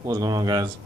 What's going on, guys?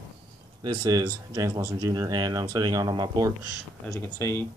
This is James Watson Jr., and I'm sitting out on my porch, as you can see.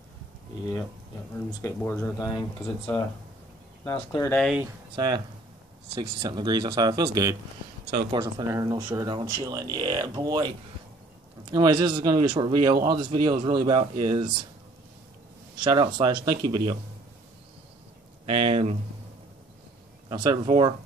Yep, got room skateboards everything, because it's a nice clear day. It's uh, 60 something degrees outside. It feels good. So, of course, I'm sitting here, no shirt on, chilling. Yeah, boy. Anyways, this is going to be a short video. All this video is really about is shout out slash thank you video. And I've said it before,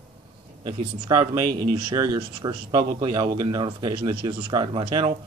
if you subscribe to me and you share your subscriptions publicly, I will get a notification that you have subscribed to my channel,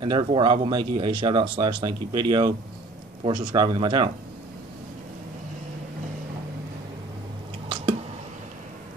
and therefore I will make you a shout out slash thank you video for subscribing to my channel.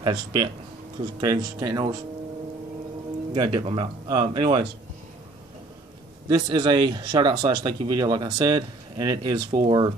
That's spit, because you can't notice, gotta dip my mouth. Um, anyways, this is a shout out slash thank you video, like I said, and it is for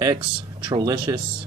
X Trollicious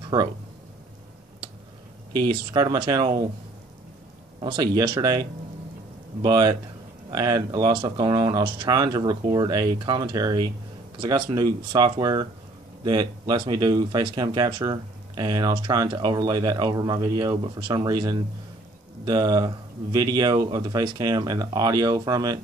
Pro. He subscribed to my channel, I want to say yesterday, but I had a lot of stuff going on. I was trying to record a commentary because I got some new software that lets me do face cam capture, and I was trying to overlay that over my video, but for some reason, the video of the face cam and the audio from it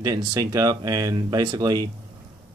didn't sync up, and basically,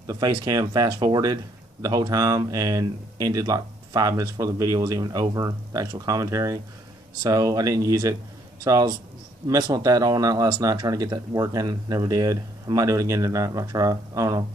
the face cam fast forwarded the whole time and ended like five minutes before the video was even over, the actual commentary. So I didn't use it. So I was messing with that all night last night, trying to get that working. Never did. I might do it again tonight. Might try. I don't know.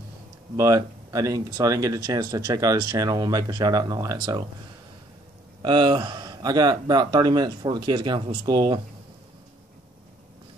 But I didn't. So I didn't get a chance to check out his channel and make a shout out and all that. So uh, I got about 30 minutes before the kids get home from school.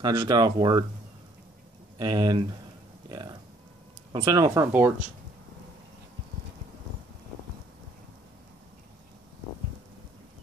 I just got off work, and yeah, I'm sitting on my front porch.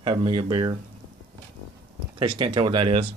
Having me a beer. In case you can't tell what that is.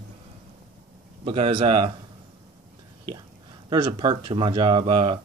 Because, uh, yeah, there's a perk to my job. Uh,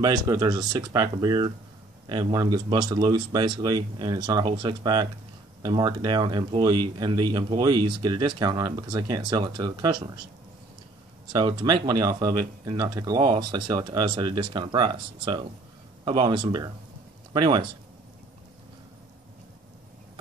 basically, if there's a six pack of beer and one of them gets busted loose, basically, and it's not a whole six pack, they mark it down, employee, and the employees get a discount on it because they can't sell it to the customers. So to make money off of it and not take a loss, they sell it to us at a discounted price. So I bought me some beer. But anyways,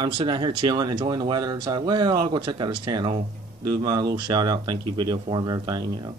I'm sitting out here chilling, enjoying the weather, decided, well, I'll go check out his channel, do my little shout out, thank you video for him, everything, you know.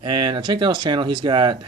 And I checked out his channel. He's got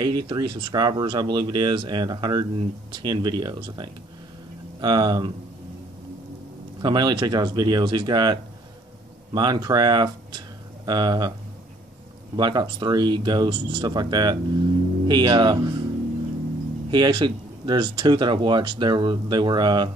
83 subscribers, I believe it is, and 110 videos, I think. Um, I mainly checked out his videos. He's got Minecraft, uh, Black Ops 3, Ghost, stuff like that. He uh, he actually there's two that I've watched. There were they were uh,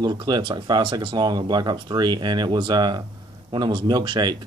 little clips, like five seconds long, of Black Ops Three, and it was uh, one of them was milkshake.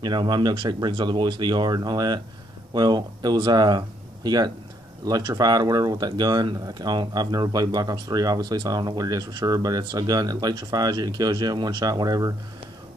You know, my milkshake brings all the boys to the yard and all that. Well, it was uh, he got electrified or whatever with that gun. I have never played Black Ops Three, obviously, so I don't know what it is for sure. But it's a gun that electrifies you and kills you in one shot, whatever.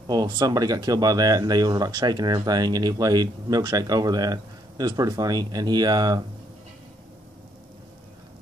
Well, somebody got killed by that, and they were like shaking and everything, and he played milkshake over that. It was pretty funny, and he uh,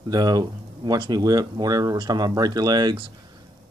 the watch me whip, whatever was talking about break your legs.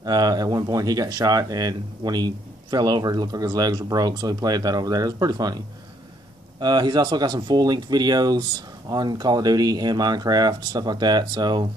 Uh, at one point, he got shot, and when he fell over, it looked like his legs were broke, so he played that over there. It was pretty funny. Uh, he's also got some full length videos on Call of Duty and Minecraft, stuff like that. So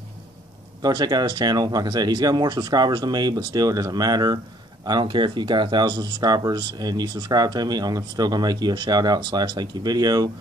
go check out his channel. Like I said, he's got more subscribers than me, but still, it doesn't matter. I don't care if you've got a thousand subscribers and you subscribe to me. I'm still gonna make you a shout out slash thank you video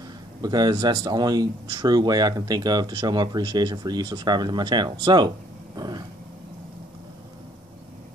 because that's the only true way I can think of to show my appreciation for you subscribing to my channel. So.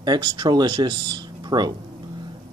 xTrollicious Pro.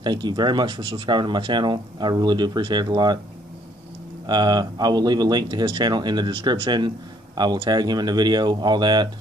Thank you very much for subscribing to my channel. I really do appreciate it a lot. Uh, I will leave a link to his channel in the description. I will tag him in the video, all that.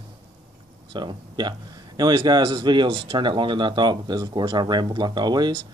So, yeah. Anyways, guys, this video's turned out longer than I thought because, of course, I rambled like always.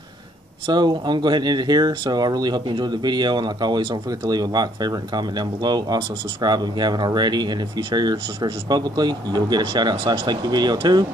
So, I'm going to go ahead and end it here. So, I really hope you enjoyed the video. And, like always, don't forget to leave a like, favorite, and comment down below. Also, subscribe if you haven't already. And if you share your subscriptions publicly, you'll get a shout out slash thank you video too.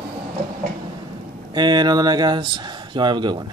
And other than that, guys, y'all have a good one.